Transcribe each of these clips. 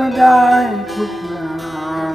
ฟังอไรก็ได้ทุกอย่าง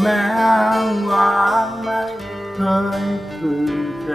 แม้ว้างไม่เคยฝืนใจ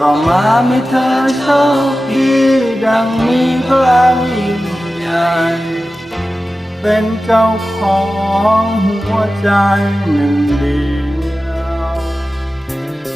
ต่อมาไม่เธอโชคดีดังมีพลังยิ่งใหญ่เป็นเจ้าของหัวใจหนึ่งเดียว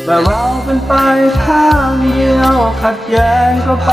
แต่เราเป็นไปข้างเดียวขัดแย้งก็ไป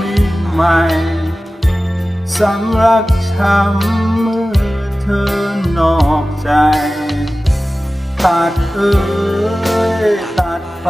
มีใหม่ สำรักช้ำเมื่อเธอนอกใจ ตัดเอ้ยตัดไป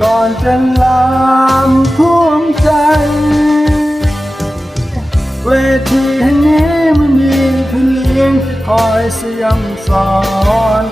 ก่อนจะลามท่วมใจ เวทีแห่งนี้ไม่มีพี่เลี้ยงคอยเสียมสอน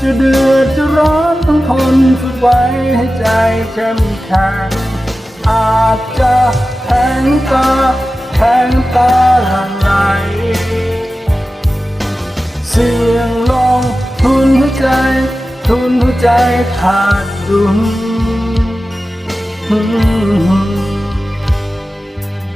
จะเดือดจะร้อนต้องทนฝึกไว้ให้ใจเข้มแข็ง อาจจะแทงตาแทงตาหลั่งไหลเสียงลงทุนหัวใจ ทุนหัวใจขาดดุล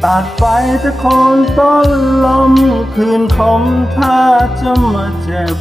ตัดไปต่โคนต้นลมคืนคมถ้าจะมาเจ็บ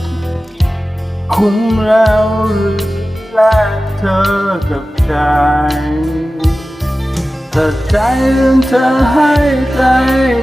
คุ้มแล้วหรือแลกเธอกับใจ แต่ใจลืมเธอให้ใจ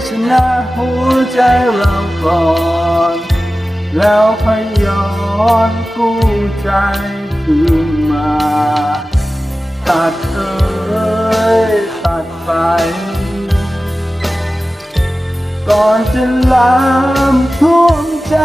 ชนะหัวใจเราก่อน แล้วพยย้อนกู้ใจคืนมา ตัดเอ้ยตัดไป ก่อนจะลามท่วมใจ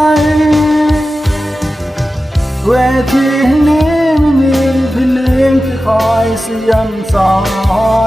เวทีนี้ไม่มีพี่เลี้ยงที่คอยเสียมสอ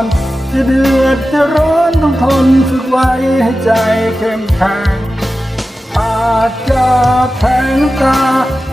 น จะเดือดจะร้อนต้องทนฝึกไว้ให้ใจเข้มแข็งอาจจะแทงน้ำตา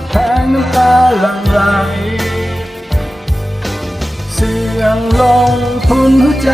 แทงน้ำตาหลั่งไหลเสียงลงทุนหัวใจ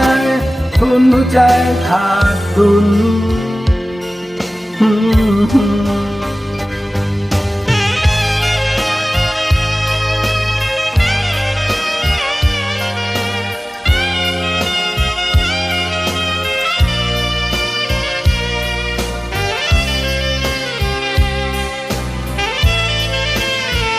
ทุนหัวใจขาดทุน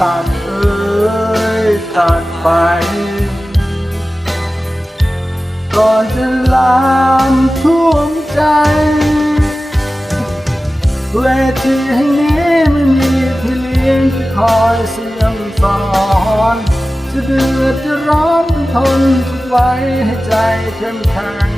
ตัดเอ้ยตัดไป ก่อนจะลามท่วมใจ เวทีแห่งนี้ไม่มีพี่เลี้ยงที่คอยเสียมสอนจะเดือดจะร้อนทนทุกไว้ให้ใจเข้มแข็ง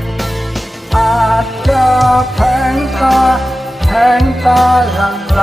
อาจจะแทงตาแทงตาหลังไหล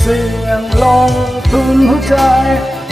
เสียงลงทุนหัวใจ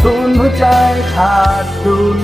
ทุนหัวใจขาดดุล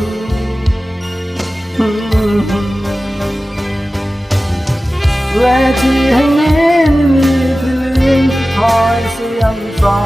เวทีแห่งนี้มีพี่เลี้ยงที่คอยเสียมสอ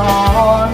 น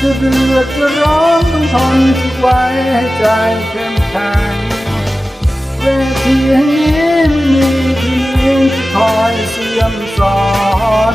จะเดือดจะร้อนต้องทนทุกไว้ให้ใจเข้มแข็งเวทีแห่งนี้มีพี่เลี้ยงที่คอยเสียมสอน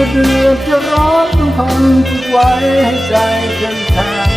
จะเดือดจะร้อนต้องทนทุกไว้ให้ใจเข้มแข็ง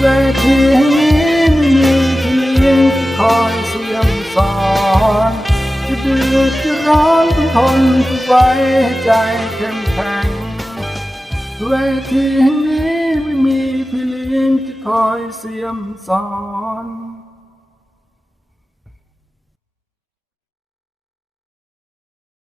เวทีแห่งนี้ไม่มีเลี้ยงคอยเสียมสอนจะเดือดจะร้อนต้องทนทุกไว้ให้ใจเข้มแข็งเวทีแห่งนี้ไม่มีพี่เลี้ยงที่คอยเสียมสอน